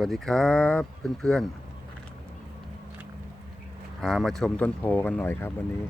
วัสดีครับเพื่อนๆพามาชมต้นโพกันหน่อยครับวันนี้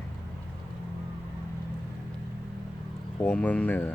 โพเมืองเหนือ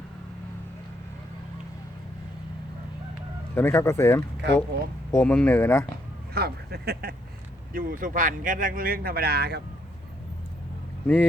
ใช่ไหมครับเกษมคโพรับผมโพเมืองเหนือนะครับ อยู่สุพรรณก็เรื่องธรรมดาครับนี่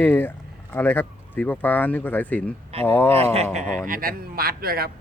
อะไรครับสีฟ้าๆนี่ก็สายสิญจนอ๋ออ๋ออันี่นนั้นมัดด้วยครับ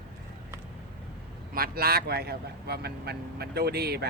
มัดลากไว้ครับ ว่ามันมันมันดูดีไป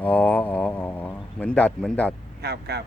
อ๋ออ๋ออ๋อเหมือนดัดเหมือนดัด ครับครับ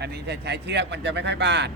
อันนี้จะใช้เชือกมันจะไม่ค่อยบาด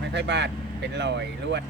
ไม่ค่อยบาดเป็นรอยลวด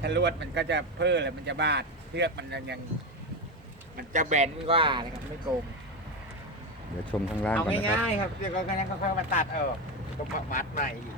ถ้าลวดมันก็จะเพิ่มแล้วมันจะบาดเชือกมันยัง มันจะแบนกว่านะครับไม่โกงเดี๋ยวชมข้างล่างเอาก่อนนะครับ ง่ายๆครับเดี๋ยวก็งั้นก็ค่อยมาตัดเออกก็มามัดใหม่อีก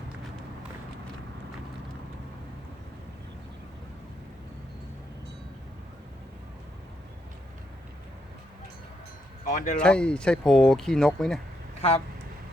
ออนเดอร์ล็อใช่กใช่โพขี้นกไหมเนี่ยครับ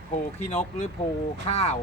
โพขี้นกหรือโพข้าว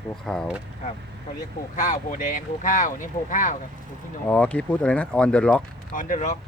โพขาว ครับเขาเรียกโพข้าวโพแดงโพข้าวนี่โพข้าวครับโพขี้นกอ๋อกี้พูดอะไรนะ on the rock ออนเดอร์ล็อก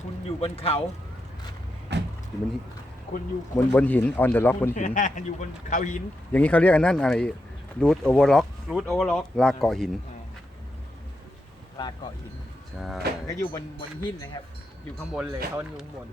คุณอยู่บนเขา อยู่บนหิคุณอยู่บนบนหิน on the rock บนหิน อยู่บนเขาหินอย่างนี้เขาเรียกอันนั้นอะไร root over rock รูทโอเวอร์ล็อกลากเกาะหิน ลากเกาะหินใช่ ก็อยู่บนบนหินนะครับ อยู่ข้างบนเลยเขาอยู่ข้างบน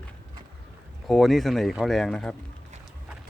โพนี่เสน่ห์เขาแรงนะครับ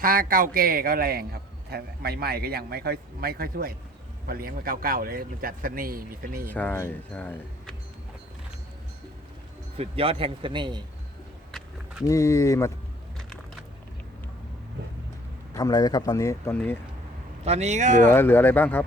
ถ้าเก่าแก่ก็แรงครับถ้าใหม่ ๆ ก็ยังไม่ค่อยไม่ค่อยช่วยพอเลี้ยงมาเก่าๆเลยมันจัดเสน่ห์มีเสน่ห์ใช่ใช่สุดยอดแห่งเสน่ห์นี่มาทำอะไรนะครับ ตอนนี้ตอนนี้ ตอนนี้ก็เหลือเหลืออะไรบ้างครับ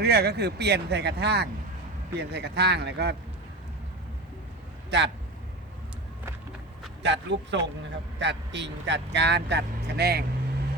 เรื่องก็คือเปลี่ยนใส่กระถางเปลี่ยนใส่กระถางแล้วก็ จัด จัดรูปทรงนะครับ จัดกิ่งจัดการจัดคะแนง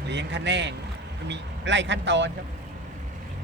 เลี้ยงคะแนงมีไล่ขั้นตอนครับ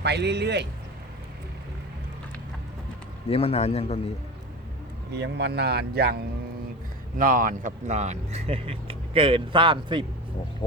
ไปเรื่อยๆเลี้ยงมานานยังตอนนี้เลี้ยงมานานยังนานครับนาน เกินสามสิบโอ้โห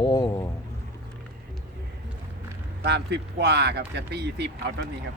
สามสิบกว่าครับจะตีสิบเอาต้นนี้ครับ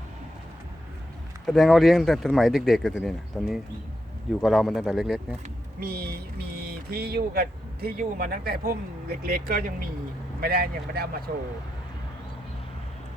แสดงเอาเลี้ยงแต่สมัยเด็กๆกันตัวนี้นะตอนนี้อยู่กับเรามันตั้งแต่เล็กๆเนี่ยมีมี ที่อยู่กับที่อยู่มาตั้งแต่พุ่มเล็กๆก็ยังมีไม่ได้ยังไม่ได้เอามาโชว์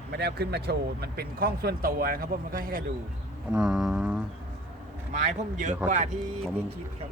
ไม่ได้เอาขึ้นมาโชว์มันเป็นข้องส่วนตัวนะครับผมมันก็ให้กันดูอืมไม้พุ่มเยเดี๋อะยวขอกว่าที่ขอมุที่มคิดครับ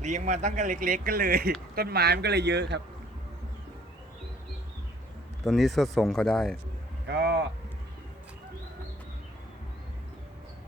เลี้ยงมาตั้งแต่เล็ก ๆ ก็เลย ต้นไม้มันก็เลยเยอะครับตอนนี้สดทรงเขาได้ ก็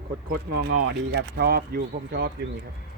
คดคดงองอๆดีครับ ชอบอยู่ผมชอบอยู่นี่ครับคด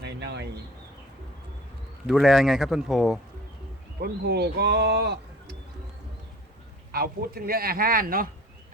หน่อยดูแลยังไงครับต้นโพ ๆต้นโพก็ เอาพูดถึงเรื่องอาหารเนาะ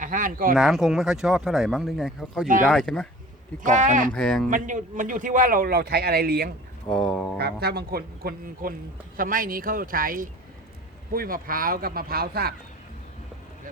อาหารก็ น้ำคงไม่ค่อยชอบเท่าไหร่มั้งหรือไงเขาเขาอยู่ได้ใช่ไหมที่เกาะถ้าทางกำแพงมันอยู่มันอยู่ที่ว่าเราเราใช้อะไรเลี้ยงอ๋อครับ ถ้าบางคนคนคนสมัยนี้เขาใช้ปุ้ยมะพร้าวกับมะพร้าวสับ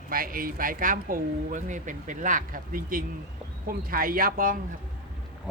ใบไอใบก้ามปูพวกนี้เป็นเป็นรากครับ จริง ๆ ผมใช้ยาป้องครับ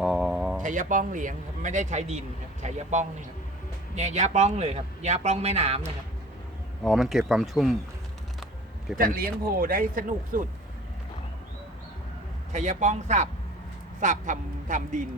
อ๋อใช้ยาป้องเลี้ยงครับไม่ได้ใช้ดินครับใช้ยาป้องนี่ครับเนี่ยยาป้องเลยครับยาป้องแม่น้ำนะครับอ๋อมันเก็บความชุ่ม เก็บคจะวามเลี้ยงโพได้สนุกสุดใช้ยาป้องสับสับทำทำดิน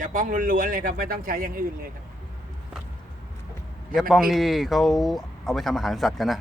ยาป้องล้วนๆเลยครับ ไม่ต้องใช้อย่างอื่นเลยครับเยป้องนี่เขาเอาไปทำอาหารสัตว์กันนะ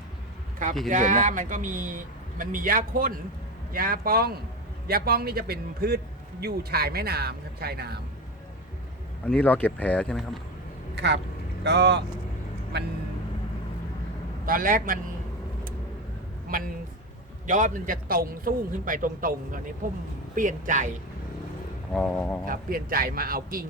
ครับที่เห็นยาเห็นนะ มันก็มีมันมียาข้นยาป้องยาป้องนี่จะเป็นพืช อยู่ชายแม่น้ำครับชายน้ำอันนี้รอเก็บแผลใช่ไหมครับครับ ก็มัน ตอนแรกมัน มันยอดมันจะตรงสูงขึ้นไปตรงๆตอนนี้ผมเปลี่ยนใจอ๋อ ครับเปลี่ยนใจมาเอากิ่ง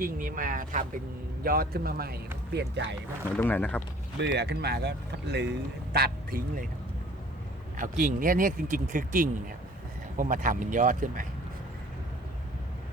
กิ่งนี้มาทำเป็นยอดขึ้นมาใหม่เปลี่ยนใจ ไหนตรงไหนนะครับ เบื่อขึ้นมาก็พัดลือตัดทิ้งเลยครับ เอากิ่งเนี่ยเนี่ยจริง ๆ คือกิ่งครับผมมาทำเป็นยอดขึ้นไป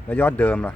แล้วยอดเดิมล่ะ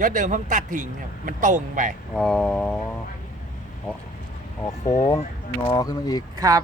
ยอดเดิมผมตัดทิ้งครับ มันตรงไป อ๋อ อ๋ออ๋อโค้งงอขึ้นมาอีกครับ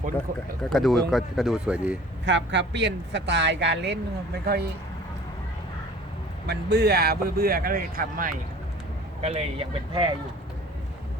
คนก็คนก็ก็ก็ดูคนก็ก็ดูสวยดี ครับครับเปลี่ยนสไตล์การเล่นไม่ค่อย มันเบื่อเบื่อเบื่อก็เลยทำใหม่ก็เลยยังเป็นแพร่อยู่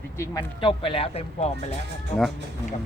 จริงๆ มันจบไปแล้วเต็มฟอร์มไปแล้วครับเพราะนะ มันกับ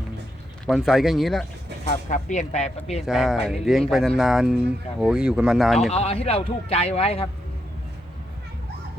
บอนไซก็อย่างนี้แหละครับครับเปลี่ยนแปลงเปลี่ยนแปลใช่งไปรื่อๆเลี้ยงไปครับนานครับๆโอ้ยอยู่กันมานานเอาอย่างเอาเอาที่เราถูกใจไว้ครับ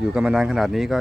อยู่กันมานานขนาดนี้ก็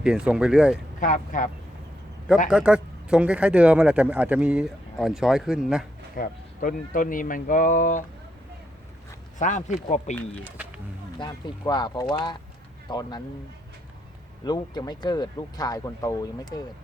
เปลี่ยนทรงไปเรื่อยครับครับ ก็ได้ก็ก็ทรงคล้ายๆเดิมมาแหละแต่อาจจะมีอ่อนช้อยขึ้นนะครับต้นต้นนี้มันก็สามสิบกว่าปีสามสิบกว่า เพราะว่าตอนนั้น ลูกยังไม่เกิด ลูกชายคนโตยังไม่เกิด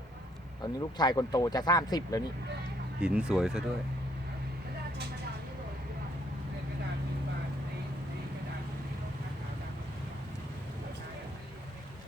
ตอนนี้ลูกชายคนโตจะสามสิบแล้วนี่ หินสวยซะด้วย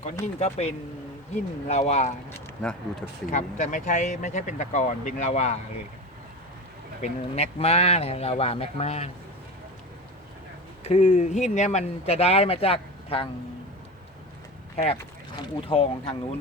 ก้อนหินก็เป็นหินลาวานะดูจากสีครับ แต่ไม่ใช่ไม่ใช่เป็นตะกอนเป็นลาวาเลยครับเป็นแมกมานะลาวาแมกมาคือหินเนี้ยมันจะได้มาจากทางแถบทางอูทองทางนู้น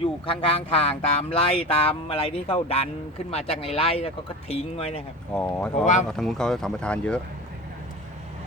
อยู่ข้างๆทางตามไร่ตามอะไรที่เขาดันขึ้นมาจากในไร่แล้วก็ก็ทิ้งไว้นะครับ อ๋อเพราะว่าอ๋อทางนู้นเขาสัมปทานเยอะ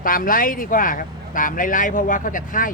ตามไร่ดีกว่าครับ ตามไร่ๆเพราะว่าเขาจะไถ่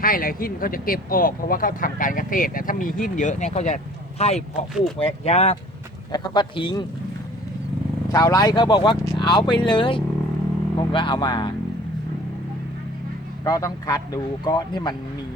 ไถ่แล้วหินเขาจะเก็บออกเพราะว่าเขาทำการเกษตรแต่ถ้ามีหินเยอะเนี่ยเขาจะไถ่เพาะปลูกไว้ยากแล้วเขาก็ทิ้ง ชาวไร่เขาบอกว่าเอาไปเลยผมก็เอามา ก็ต้องคัดดูก็ที่มันมี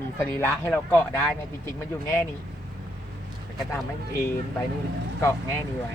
มีสรีระให้เราเกาะได้นะจริงๆ มันอยู่แง่นี้แต่ก็ทำให้เอ็นไปนู่นเกาะแง่นี้ไว้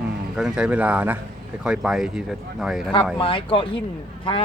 อืมก็ต้องใช้เวลานะค่อยๆไปทีละหน่อยละขับหน่อย ไม้เกาะหินถ้า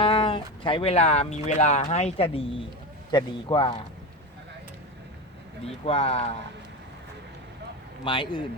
ใช้เวลามีเวลาให้จะดี จะดีกว่า ดีกว่า ไม้อื่น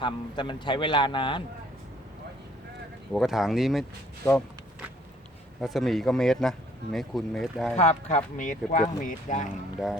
ทำแต่มันใช้เวลานาน หัวกระถางนี้ไม่ก็ รัศมีก็เมตรนะเมตรคูณเมตรได้ครับครับเมตรกือบกว้างๆเมตรได้ อืมได้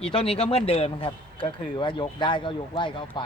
อีต้นนี้ก็เหมือนเดิมครับ ก็คือว่ายกได้ก็ยกไหวเข้าไป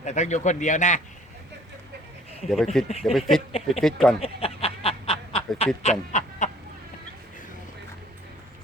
แต่ต้องยกคนเดียวนะ เดี๋ยวไปฟิตเดี๋ยวไปฟิตไปฟิตก่อน ไปฟิตก่อน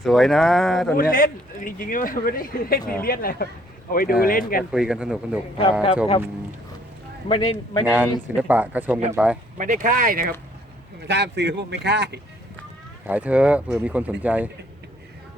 สวยนะตอนพูดเนี้ย เล่นจริงๆไม่ได้เล่นซีเรียสอะไรครับเอาไว้ดูเล่นกันอ่าคุยกันสนุกสนุกครับพาครับชมครับ ไม่ได้ไม่ได้งานศิลปะก็ชมกันไป ไม่ได้ค่ายนะครับทราบซื้อผมไม่ค่าย ขายเธอะเผื่อมีคนสนใจ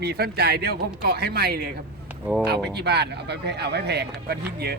มีสนใจเดี๋ยวผมเกาะให้ใหม่เลยครับ โอ้เอาไปกี่บาทเอาไปเอาไม่แพงครับก้อนหินเยอะ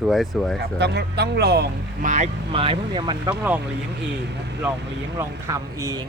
สวยสวยครับสวยต้องต้องลองไม้ไม้พวกเนี้ยมันต้องลองเลี้ยงเองครับลองเลี้ยงลองทำเอง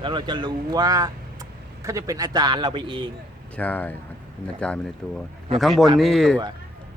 แล้วเราจะรู้ว่าเขาจะเป็นอาจารย์เราไปเองใช่เป็นอาจารย์มาในตัว อย่างข้างบนนี่ตัว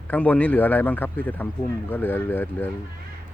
ข้างบนนี่เหลืออะไรบ้างครับที่จะทำพุ่มก็เหลือเหลือเหลือ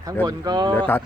ข้างบนก็เหลือตัด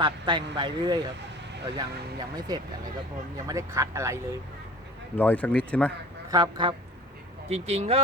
ตัดแต่งไปเรื่อยครับเอ่อยังยังไม่เสร็จอะไรก็ผมยังไม่ได้คัดอะไรเลย รอยสักนิดใช่ไหมครับครับ จริงๆก็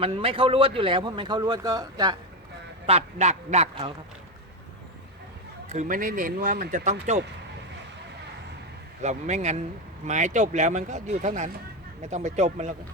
มันไม่เข้าลวดอยู่แล้วเพราะไม่เข้าลวดก็จะตัดดักดักเอาครับ คือไม่ได้เน้นว่ามันจะต้องจบ เราไม่งั้นไม้จบแล้วมันก็อยู่เท่านั้น ไม่ต้องไปจบมันแล้วก็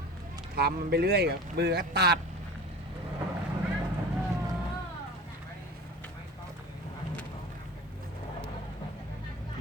ทำมันไปเรื่อยครับเบื่อก็ตัด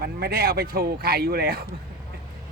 มันไม่ได้เอาไปโชว์ใครอยู่แล้ว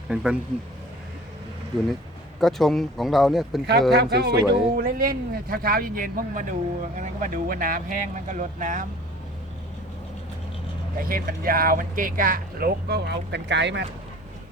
เป็นเป็นอยู่ในก็ชมของเราเนี่ยเป็นครับเพลิครับนเขาสเอาไปวยดูเล่นๆเช้าเช้าๆเย็นๆพวกมาดูแล้วก็มาดูว่าน้ำแห้งมันก็ลดน้ำแต่เห็นมันยาวมันเกะกะลกก็เอากันไกลมา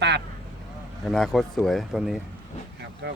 ตัดๆอนาคตสวยตัวนี้ ครับก็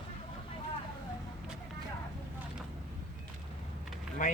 ไม่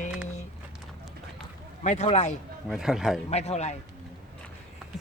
ไม่เท่าไหร่ ไม่เท่าไหร่ ไม่เท่าไหร่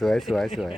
สวยสวยสวย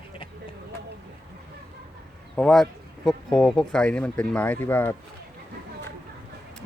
เพราะว่าพวกโพพวกไซนี่มันเป็นไม้ที่ว่า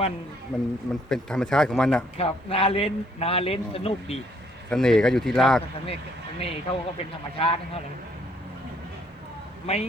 มันมันมันเป็นธรรมชาติของมันอะครับนาเล่นนาเล่นสนุกดีเสน่ห์ก็อยู่ที่รากครับนี่นี่เขาก็เป็นธรรมชาติของเขาเลยไม่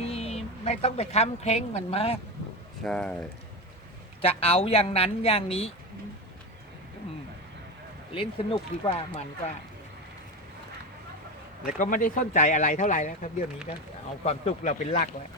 ไม่ต้องไปค้ำเคร่งมันมาก ใช่ จะเอาอย่างนั้นอย่างนี้อืมเล่นสนุกดีกว่ามันกว่า แล้วก็ไม่ได้สนใจอะไรเท่าไหร่แล้วครับเดี๋ยวนี้ก็เอาความสุขเราเป็นหลักแล้ว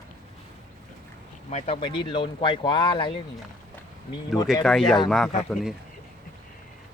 ไม่ต้องไปดิ้นรนควายคว้าอะไรเรื่องนี้มีดูมใกแวล้ทุๆอย่ใหญ่งมากครับตัวนี้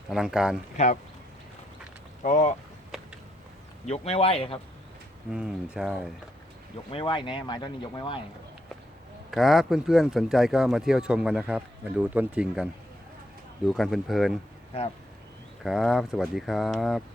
อลังการครับ ก็ยกไม่ไหวเลยครับ อืมใช่ ยกไม่ไหวแน่ไม้ต้นนี้ยกไม่ไหวครับเพื่อนๆสนใจก็มาเที่ยวชมกันนะครับ มาดูต้นจริงกัน ดูกันเพลินครับๆครับ สวัสดีครับ